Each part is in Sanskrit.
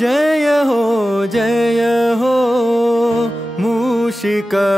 जय हो जय हो मूषिकवाहन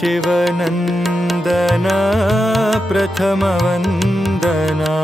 शिवनन्दन प्रथमवन्दना।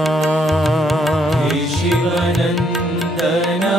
हे शिवनन्दना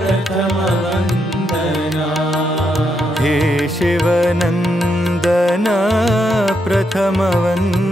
प्रथमवन्दना। हे शिवनन्दन प्रथमवन्दना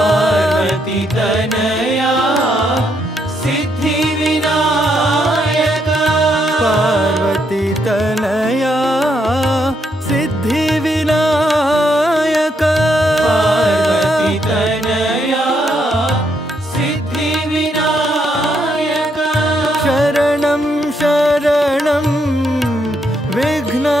विघ्नहरणम्।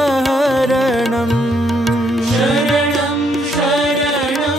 शरणं शरणं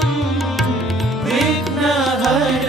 विघ्नहरणम्।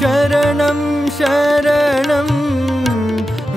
शरणं शरणं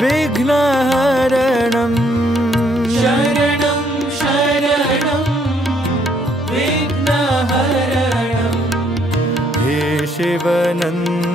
विघ्नहरणम्। शरणं शरणं विघ्नहरणम्। हे शिवनन्दन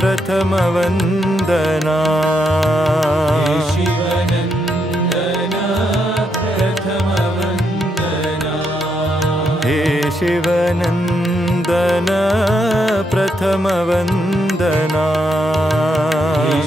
प्रथमवन्दना शिवनन्दन प्रथमवन्दना।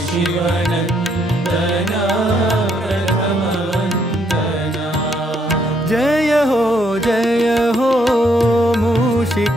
शिवनन्दना प्रथमवन्दना। जय हो जय हो मूषिकवाहन।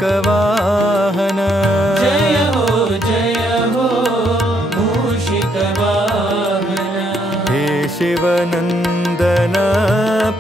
जय हो जय हो मूषिकवाहन। हे शिवनन्दन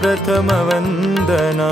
प्रथमवन्दना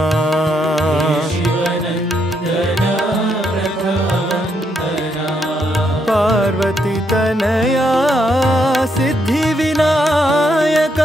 पार्वतीतनया सिद्धिविनायक।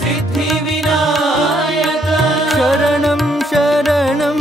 सिद्धिविनायक। शरणं शरणं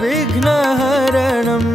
विघ्नहरणम्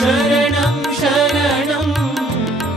शरणं शरणं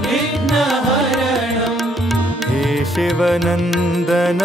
विघ्नहरणम् हे शिवनन्दन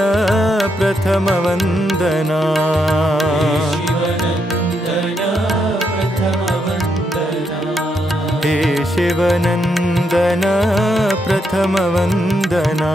प्रथमवन्दना शिवनन्दन प्रथमवन्दना।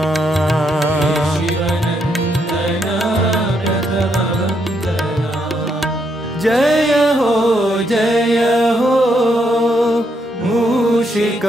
जय हो जय हो मूषिक